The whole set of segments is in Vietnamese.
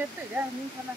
nhớ tự ra mình thật là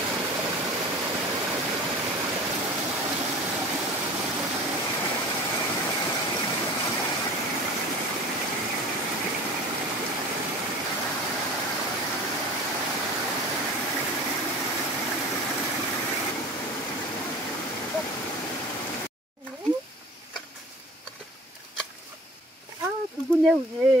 nhiều thế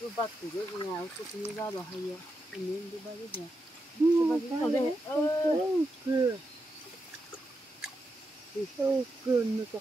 tôi bắt từ cái nhà tôi cũng ra được hay anh nên đi bắt cái nhà. Nữa cơ cái bắt đấy được không ờ giờ cũng rồi Hãy subscribe cho kênh Ghiền Mì Gõ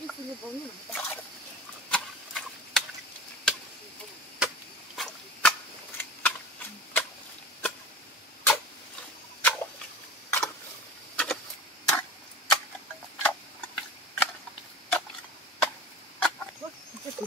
Để không bỏ lỡ những video hấp dẫn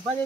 đây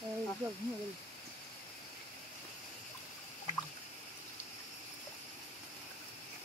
thế nào thế nào Rất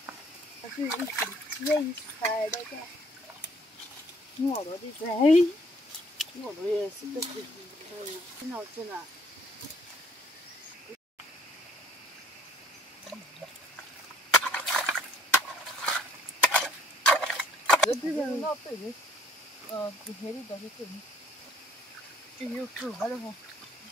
bây giờ nó tự nhiên ờ thì thế đi đó sẽ tự nhiên chỉ yêu thử vào được không ừ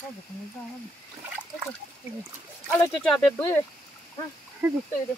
sao được không ra không alo cho cho bé bưởi ha tự đi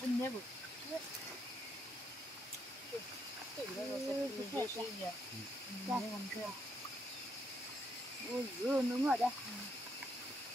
anh nhớ bụng tự đó nó sẽ tự nhiên sẽ nhỉ ừ làm theo Ôi nó ngọt đây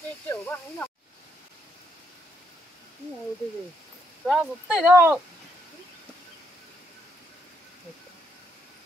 cái kiểu bạn ấy nào Ôi đây rồi ra một tay đâu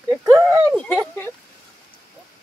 cái cười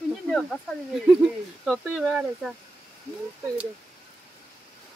Tự nhiên được, bắt sao đi Tổ tư ra đây sao? Đây.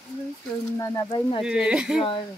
Nó sơn là là bây giờ chơi rồi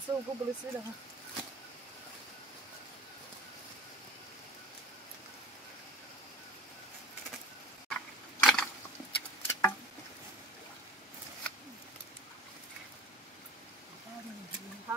sao cũng bự xíu đâu?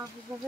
À, bây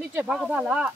đi chơi ba cái đó là.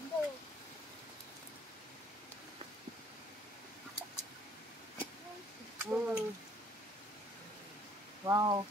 Ừ.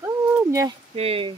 Cứ nhỉ. Thì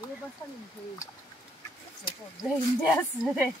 Ôi bắt sao thì lên đi rồi.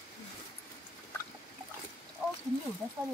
Ôi kính đủ bắt sao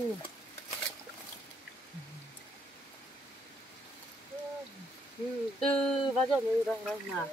đi từ bao giờ mới đâu đâu mà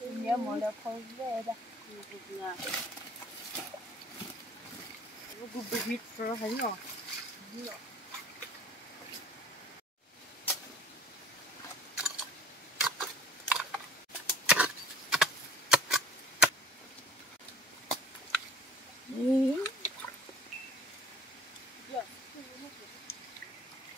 Nhớ một là không về đây nó cũng bị mít rồi thấy rồi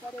Cái 가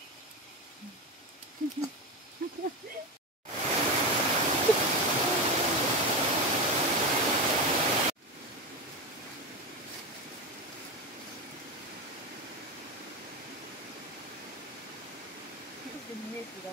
って見える。